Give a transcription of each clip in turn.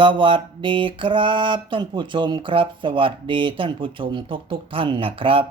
สวัสดีครับท่านผู้ชมครับ สวัสดีท่านผู้ชมทุกทุกท่านนะครับ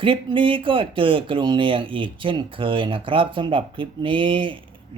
คลิปนี้ก็เจอกลุงเนียงอีกเช่นเคยนะครับสำหรับคลิปนี้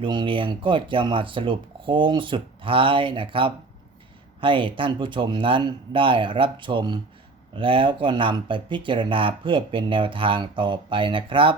ลุงเนียงก็จะมาสรุปโค้งสุดท้ายนะครับ ให้ท่านผู้ชมนั้นได้รับชม แล้วก็นำไปพิจารณาเพื่อเป็นแนวทางต่อไปนะครับ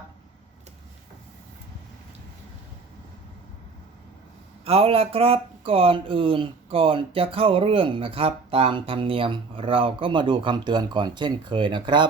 เอาละครับก่อนอื่นก่อนจะเข้าเรื่องนะครับ ตามธรรมเนียมเราก็มาดูคำเตือนก่อนเช่นเคยนะครับ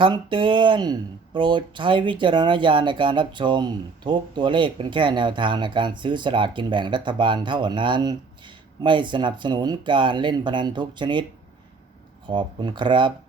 คำเตือนโปรดใช้วิจารณญาณในการรับชม ทุกตัวเลขเป็นแค่แนวทางในการซื้อสลากกินแบ่งรัฐบาลเท่านั้น ไม่สนับสนุนการเล่นพนันทุกชนิด ขอบคุณครับ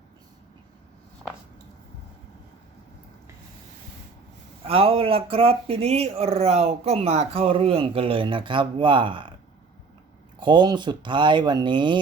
เอาละครับทีนี้เราก็มาเข้าเรื่องกันเลยนะครับว่า โค้งสุดท้ายวันนี้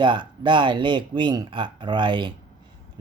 จะได้เลขวิ่งอะไร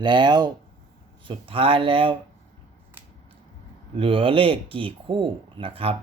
แล้วสุดท้ายแล้ว เหลือเลขกี่คู่นะครับ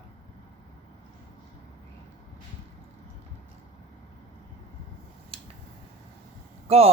ก็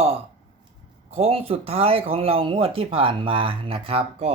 โค้งสุดท้ายของเรางวดที่ผ่านมานะครับ ก็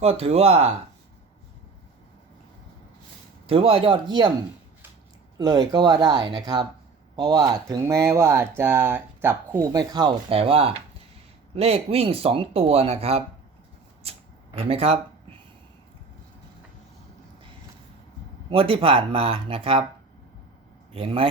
ก็ถือว่า ถือว่ายอดเยี่ยมเลยก็ว่าได้นะครับ เพราะว่าถึงแม้ว่าจะจับคู่ไม่เข้า แต่ว่าเลขวิ่งสองตัวนะครับ เห็นไหมครับ งวดที่ผ่านมานะครับ เห็นไหม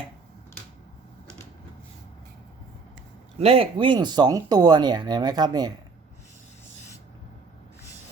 เลขวิ่งสองตัวเนี่ย เห็นไหมครับเนี่ย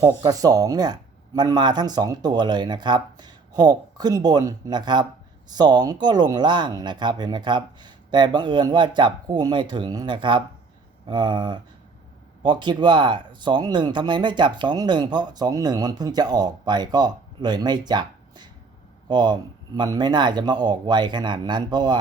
หกกับสองเนี่ย มันมาทั้งสองตัวเลยนะครับหกขึ้นบนนะครับสองก็ลงล่างนะครับเห็นไหมครับ แต่บังเอิญว่าจับคู่ไม่ถึงนะครับออพอคิดว่าสองหนึ่งทำไมไม่จับสองหนึ่งเพราะสองหนึ่งมันเพิ่งจะออกไปก็เลยไม่จับ ก็มันไม่น่าจะมาออกไวขนาดนั้น เพราะว่า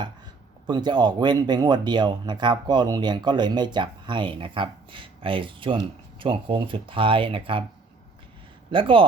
เพิ่งจะออกเว้นไปงวดเดียวนะครับ ก็โรงเรียนก็เลยไม่จับให้นะครับไอ้ช่วงช่วงโค้งสุดท้ายนะครับ แล้วก็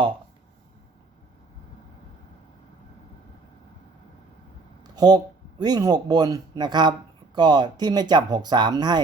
หกวิ่งหกบนนะครับ ก็ที่ไม่จับหกสามให้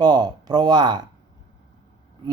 ก็เพราะว่า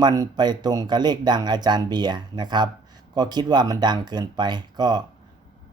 มันไปตรงกับเลขดังอาจารย์เบียร์นะครับ ก็คิดว่ามันดังเกินไป ก็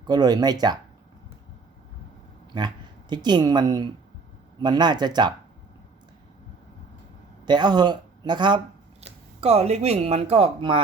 ก็เลยไม่จับนะที่จริงมันมันน่าจะจับ แต่เอาเหอะนะครับ ก็เลขวิ่งมันก็มา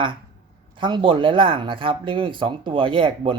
ทั้งบนและล่างนะครับเลขวิ่งสองตัวแยกบน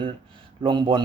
ลงบน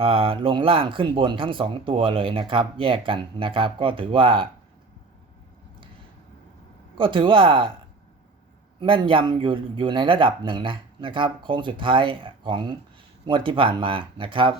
อ่าลงล่างขึ้นบนทั้งสองตัวเลยนะครับ แยกกันนะครับ ก็ถือว่า ก็ถือว่าแม่นยำอยู่อยู่ในระดับหนึ่งนะนะครับ โค้งสุดท้ายของงวดที่ผ่านมานะครับ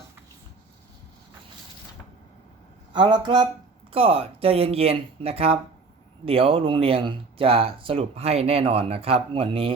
เอาละครับก็จะเย็นๆนะครับ เดี๋ยวลุงเลียงจะสรุปให้แน่นอนนะครับงวดนี้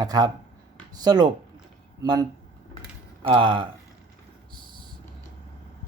นะครับ สรุปมัน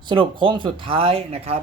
สรุปโค้งสุดท้ายนะครับ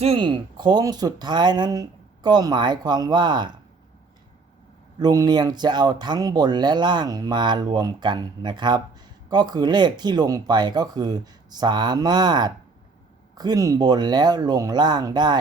ซึ่งโค้งสุดท้ายนั้นก็หมายความว่า ลุงเนียงจะเอาทั้งบนและล่างมารวมกันนะครับ ก็คือเลขที่ลงไปก็คือสามารถขึ้นบนแล้วลงล่างได้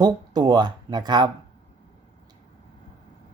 ทุกตัวนะครับ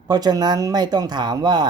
เพราะฉะนั้นไม่ต้องถามว่า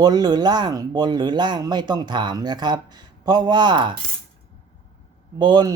บนหรือล่างบนหรือล่างไม่ต้องถามนะครับ เพราะว่าบน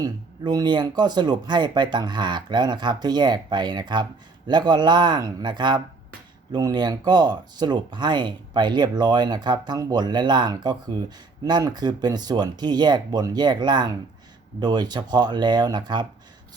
ลุงเนียงก็สรุปให้ไปต่างหากแล้วนะครับที่แยกไปนะครับ แล้วก็ล่างนะครับ ลุงเนียงก็สรุปให้ไปเรียบร้อยนะครับ ทั้งบนและล่างก็คือ นั่นคือเป็นส่วนที่แยกบนแยกล่าง โดยเฉพาะแล้วนะครับ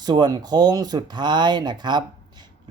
ส่วนโค้งสุดท้ายนะครับ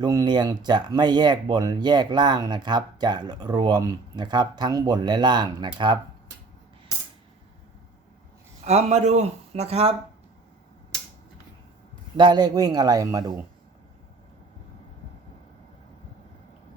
ลุงเนียงจะไม่แยกบนแยกล่างนะครับ จะรวมนะครับทั้งบนและล่างนะครับเอามาดูนะครับ ได้เลขวิ่งอะไรมาดู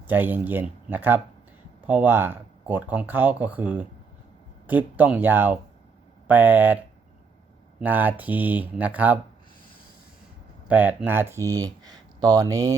ใจเย็นๆนะครับ เพราะว่ากฎของเขาก็คือ คลิปต้องยาว 8 นาทีนะครับ 8 นาที ตอนนี้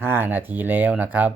5 นาทีแล้วนะครับ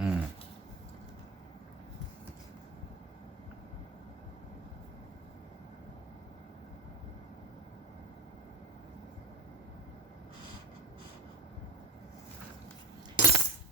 อืม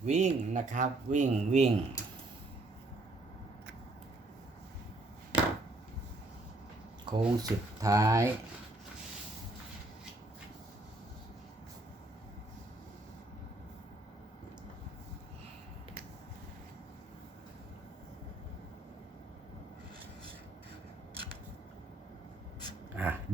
วิ่งนะครับวิ่งวิ่ง ค้งสุดท้าย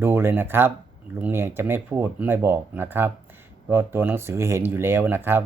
ดูเลยนะครับ ลุงเนียงจะไม่พูดไม่บอกนะครับเพราะตัวหนังสือเห็นอยู่แล้วนะครับ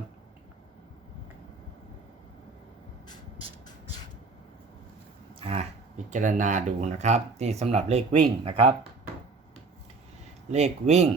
อะ พิจารณาดูนะครับนี่สำหรับเลขวิ่งนะครับ เลขวิ่ง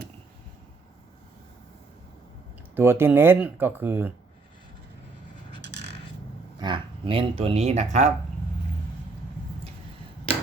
ตัวที่เน้นก็คืออะเน้นตัวนี้นะครับ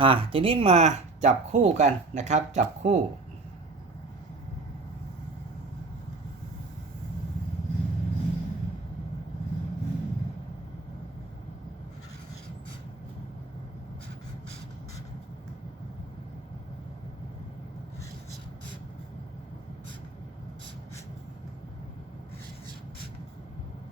อะทีนี้มาจับคู่กันนะครับ จับคู่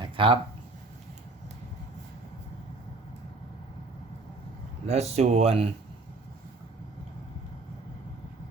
นะครับ แล้วส่วน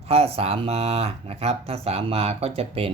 ถ้าสามมานะครับ ถ้าสามมาก็จะเป็น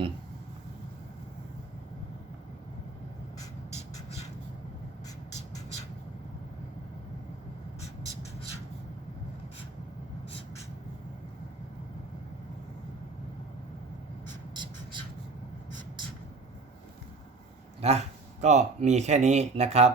นะ ก็มีแค่นี้นะครับ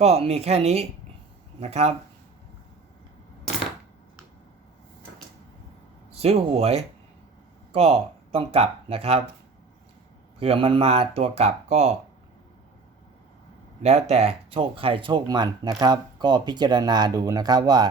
ก็มีแค่นี้นะครับ ซื้อหวยก็ต้องกลับนะครับ เผื่อมันมาตัวกลับก็ แล้วแต่โชคใครโชคมันนะครับ ก็พิจารณาดูนะครับว่า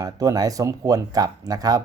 าตัวไหนสมควรกลับนะครับ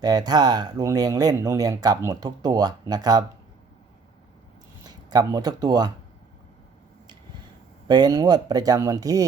แต่ถ้าลุงเรียงเล่นลุงเรียงกลับหมดทุกตัวนะครับ กลับหมดทุกตัว เป็นงวดประจำวันที่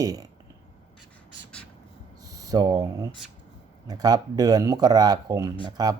2 นะครับ เดือนมกราคมนะครับ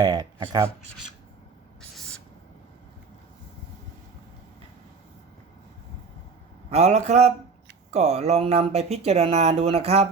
68 นะครับเอาละครับ ก็ลองนำไปพิจารณาดูนะครับ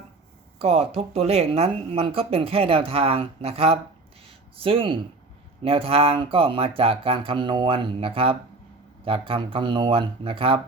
ก็ทุกตัวเลขนั้นมันก็เป็นแค่แนวทางนะครับ ซึ่ง แนวทางก็มาจากการคำนวณนะครับ จากคำคำนวณนะครับ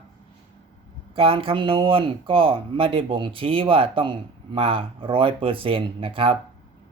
การคำนวณก็ไม่ได้บ่งชี้ว่าต้องมาร้อยเปอร์เซ็นต์นะครับ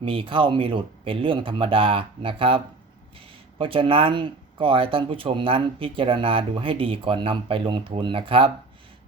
มีเข้ามีหลุดเป็นเรื่องธรรมดานะครับ เพราะฉะนั้นก็ให้ท่านผู้ชมนั้นพิจารณาดูให้ดีก่อนนำไปลงทุนนะครับ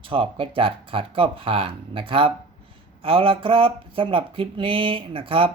ชอบก็จัดขัดก็ผ่านนะครับ เอาละครับสำหรับคลิปนี้นะครับ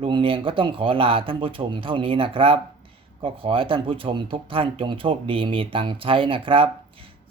ลุงเนียงก็ต้องขอลาท่านผู้ชมเท่านี้นะครับ ก็ขอให้ท่านผู้ชมทุกท่านจงโชคดีมีตังใช้นะครับ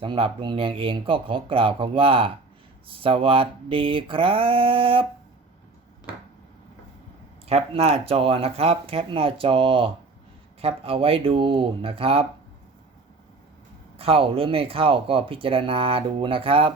สำหรับลุงเนียงเองก็ขอกล่าวคำว่า สวัสดีครับ แคปหน้าจอนะครับ แคปหน้าจอ แคปเอาไว้ดูนะครับ เข้าหรือไม่เข้าก็พิจารณาดูนะครับ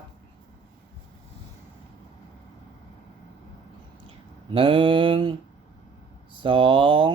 หนึ่ง สอง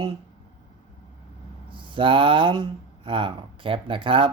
สามอ้าวแคปนะครับ